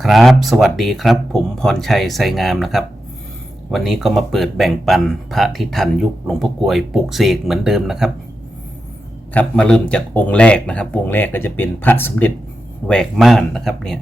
ครับ สวัสดีครับ ผมพรชัยไซงามนะครับ วันนี้ก็มาเปิดแบ่งปันพระที่ทันยุคหลวงพ่อกลวยปลูกเสกเหมือนเดิมนะครับ ครับมาเริ่มจากองค์แรกนะครับ องค์แรกก็จะเป็นพระสมเด็จแหวกม่านนะครับเนี่ย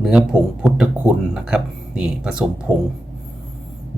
เนื้อผงพุทธคุณนะครับนี่ผสมผง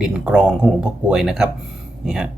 ดินกรองของหลวงพ่อกลวยนะครับนี่ฮะ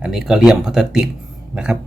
อันนี้ก็เลี่ยมพลาสติกนะครับ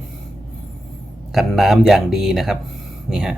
กันน้ำอย่างดีนะครับนี่ฮะ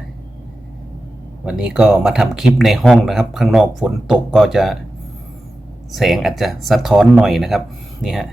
วันนี้ก็มาทำคลิปในห้องนะครับ ข้างนอกฝนตกก็จะแสงอาจจะสะท้อนหน่อยนะครับนี่ฮะ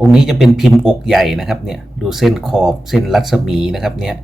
องค์นี้จะเป็นพิมพ์อกใหญ่นะครับเนี่ยดูเส้นขอบเส้นรัศมีนะครับเนี่ย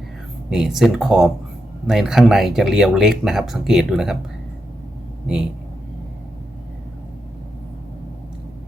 นี่เส้นขอบในข้างในจะเรียวเล็กนะครับ สังเกตดูนะครับนี่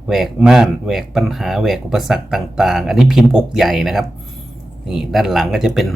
แหวกม่านแหวกปัญหาแหวกอุปสรรคต่างๆ อันนี้พิมพ์อกใหญ่นะครับนี่ด้านหลังก็จะเป็น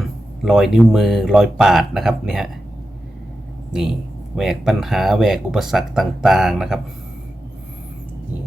รอยนิ้วมือรอยปาดนะครับนี่ฮะ นี่แหวกปัญหาแหวกอุปสรรคต่างๆนะครับ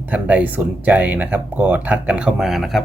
ท่านใดสนใจนะครับ ก็ทักกันเข้ามานะครับ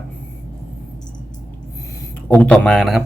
องค์ต่อมานะครับ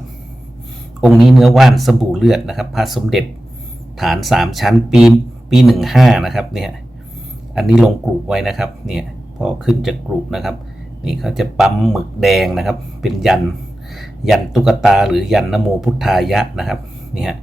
องค์นี้เนื้อว่านสบู่เลือดนะครับพระสมเด็จฐานสามชั้นปีปีหนึ่งห้านะครับเนี่ยอันนี้ลงกรุไว้นะครับเนี่ยพอขึ้นจากกรุนะครับ นี่เขาจะปั๊มหมึกแดงนะครับ เป็นยันยันตุ๊กตาหรือยันนโมพุทธายะนะครับนี่ฮะ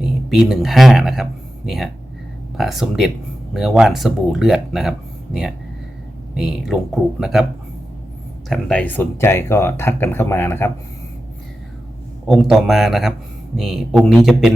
นี่ปีหนึ่งห้านะครับนี่ฮะพระสมเด็จเนื้อว่านสบู่เลือดนะครับนี่ยนี่ลงกรุนะครับท่านใดสนใจก็ทักกันเข้ามานะครับ องค์ต่อมานะครับ นี่องค์นี้จะเป็น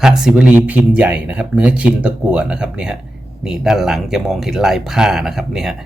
พระศิวลีพิมพ์ใหญ่นะครับ เนื้อชินตะกั่วนะครับนี่ฮะนี่ด้านหลังจะมองเห็นลายผ้านะครับนี่ฮะ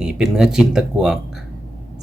นี่เป็นเนื้อชินตะกั่ว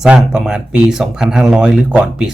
สร้างประมาณปี 2500 หรือก่อนปี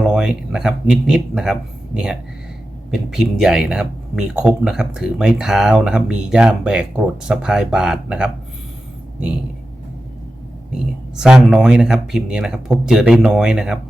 2500 นะครับ นิดๆนะครับนี่ฮะ เป็นพิมพ์ใหญ่นะครับ มีครบนะครับ ถือไม้เท้านะครับ มีย่ามแบกกรดสะพายบาทนะครับ นี่ นี่สร้างน้อยนะครับ พิมพ์นี้นะครับ พบเจอได้น้อยนะครับ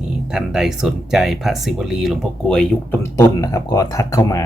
นี่ท่านใดสนใจพระศิวลีหลวงพ่อกลวยยุคต้นๆนะครับ ก็ทักเข้ามา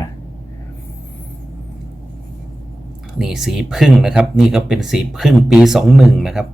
นี่สีพึ่งนะครับ นี่ก็เป็นสีพึ่งปีสองหนึ่งนะครับ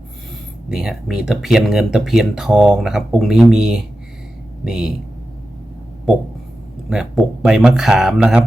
นี่ฮะ มีตะเพียนเงินตะเพียนทองนะครับ องค์นี้มี นี่ปก นะปกใบมะขามนะครับ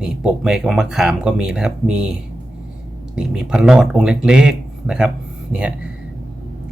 นี่ปกใบมะขามก็มีนะครับ มีนี่มีพันลอดองค์เล็กๆนะครับนี่ฮะ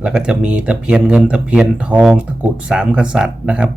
แล้วก็จะมีตะเพียนเงินตะเพียนทองตะกุดสามกษัตริย์นะครับ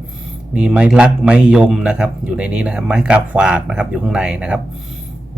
มีไม้ลักไม้ยมนะครับ อยู่ในนี้นะครับ ไม้กาฝากนะครับอยู่ข้างในนะครับ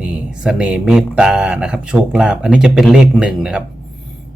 นี่เสน่ห์เมตตานะครับ โชคลาภอันนี้จะเป็นเลขหนึ่งนะครับ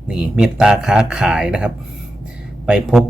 นี่เมตตาค้าขายนะครับ ไปพบ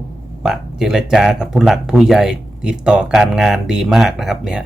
ปะเจรจากับผู้หลักผู้ใหญ่ ติดต่อการงานดีมากนะครับเนี่ย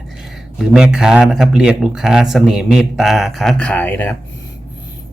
หรือแม่ค้านะครับ เรียกลูกค้าเสน่ห์เมตตาค้าขายนะครับ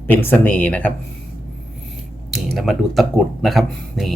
เป็นเสน่ห์นะครับนี่เรามาดูตะกรุดนะครับ นี่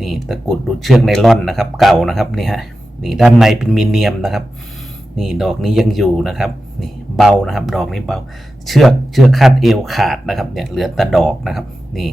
นี่ตะกรุดดูเชือกไนล่อนนะครับ เก่านะครับนี่ฮะนี่ด้านในเป็นมีเนียมนะครับ นี่ดอกนี้ยังอยู่นะครับ นี่เบานะครับ ดอกนี้เบา เชือกเชือกคาดเอวขาดนะครับ เนี่ยเหลือแต่ดอกนะครับ นี่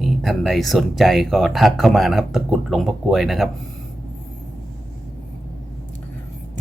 นี่ท่านใดสนใจก็ทักเข้ามานะครับ ตะกรุดหลวงพ่อกลวยนะครับ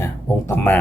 นะองค์ต่อมา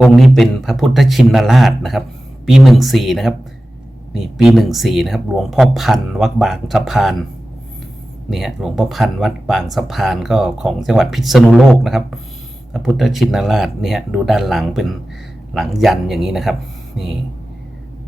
องค์นี้เป็นพระพุทธชินราชนะครับ ปีหนึ่งสี่นะครับนี่ปีหนึ่งสี่นะครับหลวงพ่อพันวัดบางสะพานนี่ฮะหลวงพ่อพันวัดบางสะพานก็ของจังหวัดพิษณุโลกนะครับ พระพุทธชินราชนี่ยดูด้านหลังเป็นหลังยันอย่างนี้นะครับนี่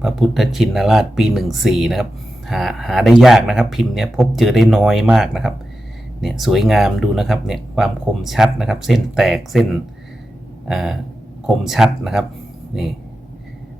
พระพุทธชินราชปีหนึ่งสี่นะครับหาหาได้ยากนะครับ พิมพ์เนี้ยพบเจอได้น้อยมากนะครับเนี่ยสวยงามดูนะครับเนี่ยความคมชัดนะครับ เส้นแตกเส้น คมชัดนะครับนี่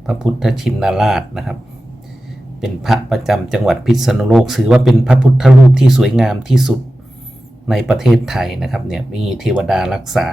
พระพุทธชินราชนะครับ เป็นพระประจำจังหวัดพิษณุโลกถือว่าเป็นพระพุทธรูปที่สวยงามที่สุดในประเทศไทยนะครับเนี่ยมีเทวดารักษา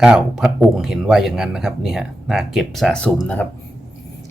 เก้าพระองค์เห็นว่าอย่างนั้นนะครับนี่ฮะน่าเก็บสะสมนะครับ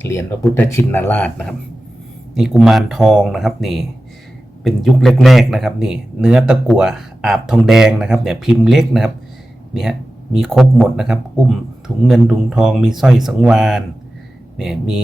เหรียญพระพุทธชินราชนะครับ นี่กุมารทองนะครับนี่เป็นยุคแรกๆนะครับนี่เนื้อตะกั่วอาบทองแดงนะครับเนี่ยพิมพ์เล็กนะครับนี่ฮะ มีครบหมดนะครับ อุ้มถุงเงินถุงทอง มีสร้อยสังวานเนี่ยมี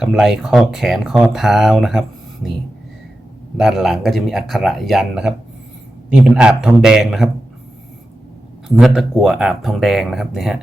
กำไรข้อแขนข้อเท้านะครับนี่ด้านหลังก็จะมีอักขระยันนะครับ นี่เป็นอาบทองแดงนะครับเนื้อตะกั่วอาบทองแดงนะครับนี่ฮะ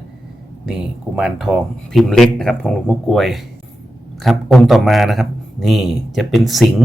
นี่กุมารทองพิมพ์เล็กนะครับของหลวงพ่อกลวยครับ องค์ต่อมานะครับ นี่จะเป็นสิง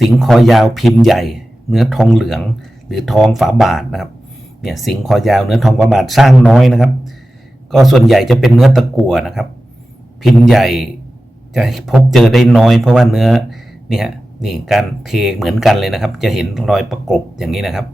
สิงคอยาวพิมพ์ใหญ่ เนื้อทองเหลือง หรือทองฝาบาทนะครับ เนี่ยสิงคอยาวเนื้อทองฝาบาทสร้างน้อยนะครับ ก็ส่วนใหญ่จะเป็นเนื้อตะกั่วนะครับ พิมใหญ่จะพบเจอได้น้อย เพราะว่าเนื้อนี่ฮะนี่การเทเหมือนกันเลยนะครับ จะเห็นรอยประกบอย่างนี้นะครับ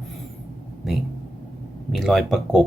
นี่ มีรอยประกบ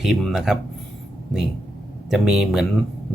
พิมพ์นะครับ นี่จะมีเหมือน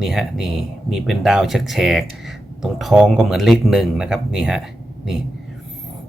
นี่ฮะนี่มีเป็นดาวแฉกๆตรงท้องก็เหมือนเลขหนึ่งนะครับนี่ฮะนี่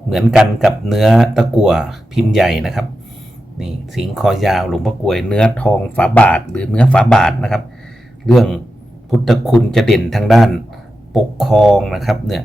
เหมือนกันกับเนื้อตะกั่วพิมพ์ใหญ่นะครับ นี่สิงคอยาวหลวงพ่อกลวยเนื้อทองฝาบาทหรือเนื้อฝาบาทนะครับ เรื่องพุทธคุณจะเด่นทางด้านปกครองนะครับเนี่ย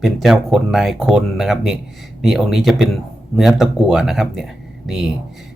เป็นเจ้าคนนายคนนะครับนี่นี่องค์นี้จะเป็นเนื้อตะกั่วนะครับเนี่ยนี่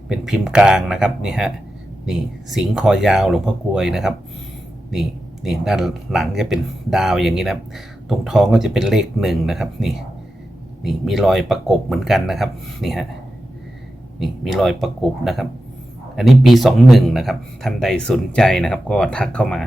เป็นพิมพ์กลางนะครับนี่ฮะนี่สิงคอยาวหลวงพ่อกลวยนะครับนี่นี่ด้านหลังจะเป็นดาวอย่างนี้นะครับ ตรงท้องก็จะเป็นเลขหนึ่งนะครับนี่นี่มีรอยประกบเหมือนกันนะครับนี่ฮะ นี่มีรอยประกบนะครับ อันนี้ปี 21 นะครับ ท่านใดสนใจนะครับ ก็ทักเข้ามา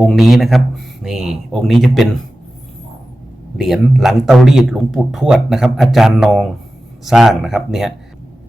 องค์นี้นะครับ นี่องค์นี้จะเป็นเหรียญหลังเตารีดหลวงปู่ทวดนะครับ อาจารย์นองสร้างนะครับเนี่ย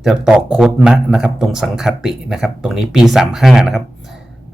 จะตอกโคดนะนะครับ ตรงสังคตินะครับ ตรงนี้ปี 35 นะครับ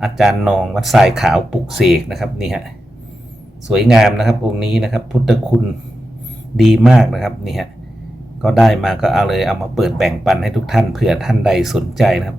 อาจารย์นองวัดทรายขาวปลุกเสกนะครับนี่ฮะสวยงามนะครับองค์นี้นะครับ พุทธคุณดีมากนะครับนี่ฮะ ก็ได้มาก็เอาเลยเอามาเปิดแบ่งปันให้ทุกท่านเผื่อท่านใดสนใจนะครับ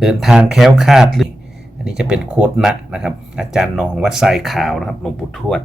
เดินทางแค้วคาดหรืออันนี้จะเป็นโคดนะนะครับ อาจารย์นองวัดทรายขาวนะครับหลวงปู่ทวด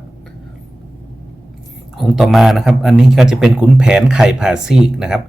องค์ต่อมานะครับ อันนี้ก็จะเป็นขุนแผนไข่ผ่าซีกนะครับ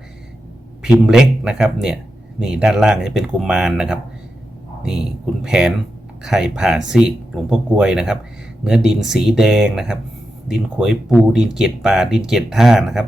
พิมพ์เล็กนะครับเนี่ยนี่ด้านล่างจะเป็นกุมารนะครับ นี่ขุนแผนไข่ผ่าซีกหลวงพ่อกลวยนะครับ เนื้อดินสีแดงนะครับ ดินขวยปูดินเกล็ดปลาดินเกล็ดท่านะครับ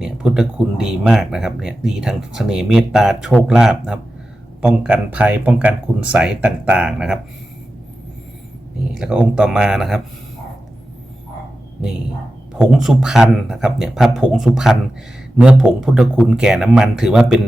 เนี่ยพุทธคุณดีมากนะครับเนี่ยดีทางเสน่ห์เมตตาโชคลาภนะครับ ป้องกันภัยป้องกันคุณใสต่างๆนะครับนี่แล้วก็องค์ต่อมานะครับนี่ผงสุพรรณนะครับเนี่ยพระผงสุพรรณเนื้อผงพุทธคุณแก่น้ำมัน ถือว่าเป็น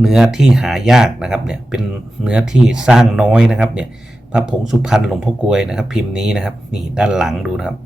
เนื้อที่หายากนะครับเนี่ยเป็นเนื้อที่สร้างน้อยนะครับเนี่ยพระผงสุพรรณหลวงพ่อกลวยนะครับ พิมพ์นี้นะครับนี่ด้านหลังดูนะครับ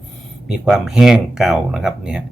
มีความแห้งเก่านะครับเนี่ย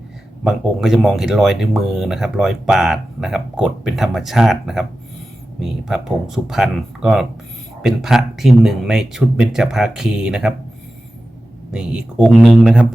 บางองค์ก็จะมองเห็นรอยนิ้วมือนะครับ รอยปาดนะครับ กดเป็นธรรมชาตินะครับนี่พระผงสุพรรณก็เป็นพระที่หนึ่งในชุดเบญจภาคีนะครับนี่อีกองค์หนึ่งนะครับ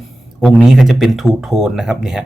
องค์นี้ก็จะเป็นทูโทนนะครับนี่ฮะ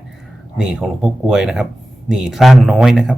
นี่ของหลวงพ่อกลวยนะครับ นี่สร้างน้อยนะครับ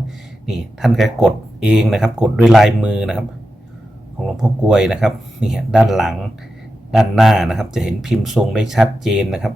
นี่ท่านแกกดเองนะครับ กดด้วยลายมือนะครับ ของหลวงพ่อกลวยนะครับนี่ฮะด้านหลัง ด้านหน้านะครับ จะเห็นพิมพ์ทรงได้ชัดเจนนะครับ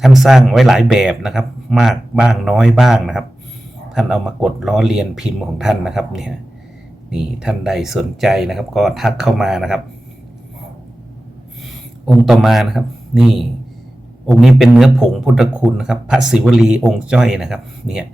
ท่านสร้างไว้หลายแบบนะครับ มากบ้างน้อยบ้างนะครับ ท่านเอามากดล้อเลียนพิมพ์ของท่านนะครับเนี่ยนี่ท่านใดสนใจนะครับ ก็ทักเข้ามานะครับ องค์ต่อมานะครับ นี่ องค์นี้เป็นเนื้อผงพุทธคุณนะครับ พระศิวลีองค์จ้อยนะครับ เนี่ย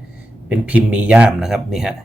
เป็นพิมพ์มีย่ามนะครับนี่ฮะ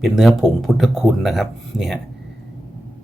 เป็นเนื้อผงพุทธคุณนะครับนี่ฮะ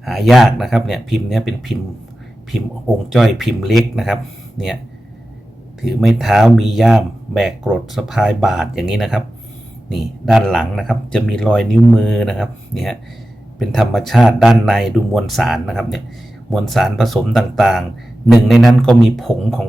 หายากนะครับเนี่ยพิมพ์เนี้ยเป็นพิมพ์ พิมพ์องค์จ้อยพิมพ์เล็กนะครับเนี่ยถือไม้เท้ามีย่ามแบกกรดสะพายบาทอย่างนี้นะครับนี่ด้านหลังนะครับจะมีรอยนิ้วมือนะครับเนี่ยเป็นธรรมชาติด้านในดูมวลสารนะครับเนี่ยมวลสารผสมต่างๆ หนึ่งในนั้นก็มีผงของ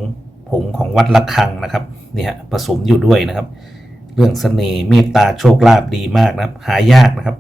ผงของวัดละคังนะครับเนี่ยผสมอยู่ด้วยนะครับ เรื่องเสน่ห์เมตตาโชคลาภดีมากนะครับ หายากนะครับ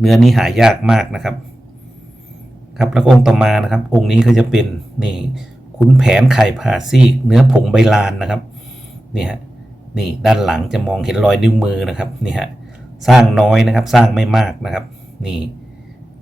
เนื้อนี้หายากมากนะครับ ครับแล้วก็องค์ต่อมานะครับ องค์นี้ก็จะเป็นนี่ขุนแผนไข่ผ่าซีกเนื้อผงใบลานนะครับนี่ฮะนี่ด้านหลังจะมองเห็นรอยนิ้วมือนะครับนี่ฮะสร้างน้อยนะครับสร้างไม่มากนะครับ นี่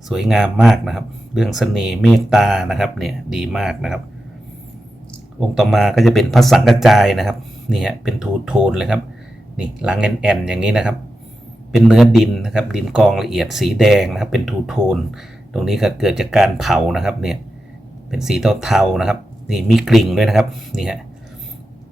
สวยงามมากนะครับ เรื่องเสน่ห์เมตตานะครับเนี่ยดีมากนะครับ องค์ต่อมาก็จะเป็นพระสังกระจายนะครับนี่ฮะเป็นทูโทนเลยครับนี่หลังแอนแอนอย่างนี้นะครับ เป็นเนื้อดินนะครับ ดินกองละเอียดสีแดงนะครับ เป็นทูโทน ตรงนี้ก็เกิดจากการเผานะครับเนี่ยเป็นสีเทาๆนะครับนี่มีกลิ่งด้วยนะครับนี่ฮะ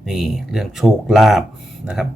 นี่เรื่องโชคลาภนะครับ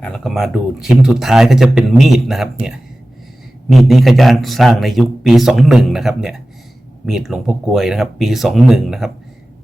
อะแล้วก็มาดูชิ้นสุดท้ายก็จะเป็นมีดนะครับเนี่ยมีดนี้ขยานสร้างในยุคปี 21 นะครับเนี่ยมีดหลวงพ่อกลวยนะครับ ปี 21 นะครับ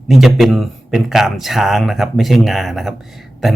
นี่จะเป็นเป็นกามช้างนะครับ ไม่ใช่งานะครับ แต่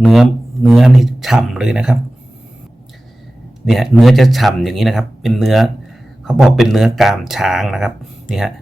เนื้อเนื้อนี่ฉ่ำเลยนะครับ เนี่ยเนื้อจะฉ่ำอย่างนี้นะครับ เป็นเนื้อเขาบอกเป็นเนื้อกามช้างนะครับนี่ฮะ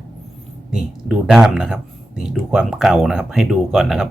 นี่ดูด้ามนะครับ นี่ดูความเก่านะครับ ให้ดูก่อนนะครับ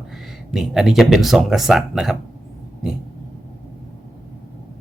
นี่อันนี้จะเป็นสองกษัตริย์นะครับ นี่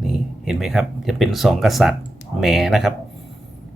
นี่เห็นไหมครับ จะเป็นสองกษัตริย์แหมนะครับ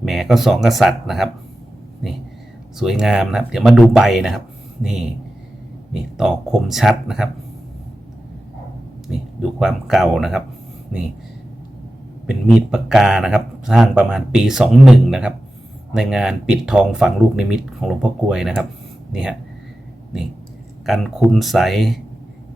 แหมก็สองกษัตริย์นะครับ นี่สวยงามนะครับ เดี๋ยวมาดูใบนะครับ นี่นี่ตอคมชัดนะครับ นี่ดูความเก่านะครับ นี่ เป็นมีดปากกานะครับ สร้างประมาณปี 21 นะครับ ในงานปิดทองฝังลูกนิมิตของหลวงพ่อกลวยนะครับนี่ฮะนี่กันคุณใส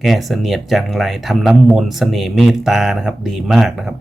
แก้เสนียดจังไรทำน้ำมนต์เสน่ห์เมตตานะครับ ดีมากนะครับ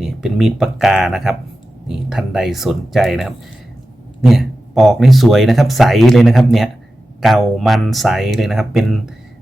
นี่เป็นมีดปากกานะครับนี่ท่านใดสนใจนะครับเนี่ยปอกนี่สวยนะครับ ใสเลยนะครับเนี่ยเก่ามันใสเลยนะครับ เป็น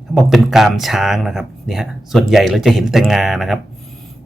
เขาบอกเป็นกามช้างนะครับเนี่ยฮะส่วนใหญ่เราจะเห็นแต่งานะครับ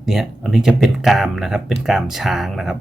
เนี่ยอันนี้จะเป็นกามนะครับ เป็นกามช้างนะครับ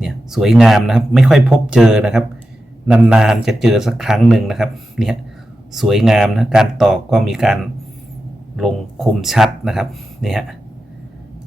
เนี่ยสวยงามนะครับ ไม่ค่อยพบเจอนะครับ นานๆจะเจอสักครั้งหนึ่งนะครับ เนี่ยสวยงามนะการตอกก็มีการลงคมชัดนะครับ เนี่ยฮะ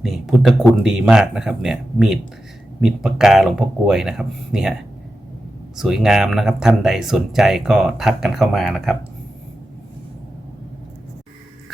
นี่พุทธคุณดีมากนะครับ เนี่ยมีดมีดปากกาหลวงพ่อกลวยนะครับนี่ฮะสวยงามนะครับ ท่านใดสนใจก็ทักกันเข้ามานะครับ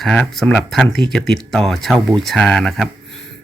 ครับสำหรับท่านที่จะติดต่อเช่าบูชานะครับ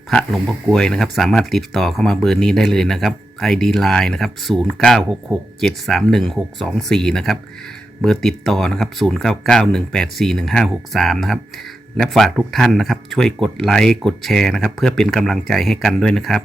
พระหลวงพ่อกลวยนะครับ สามารถติดต่อเข้ามาเบอร์นี้ได้เลยนะครับ ID Line นะครับ 0966731624 นะครับ เบอร์ติดต่อนะครับ 0991841563 นะครับ และฝากทุกท่านนะครับ ช่วยกดไลค์กดแชร์นะครับ เพื่อเป็นกำลังใจให้กันด้วยนะครับ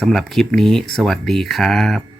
สำหรับคลิปนี้ สวัสดีครับ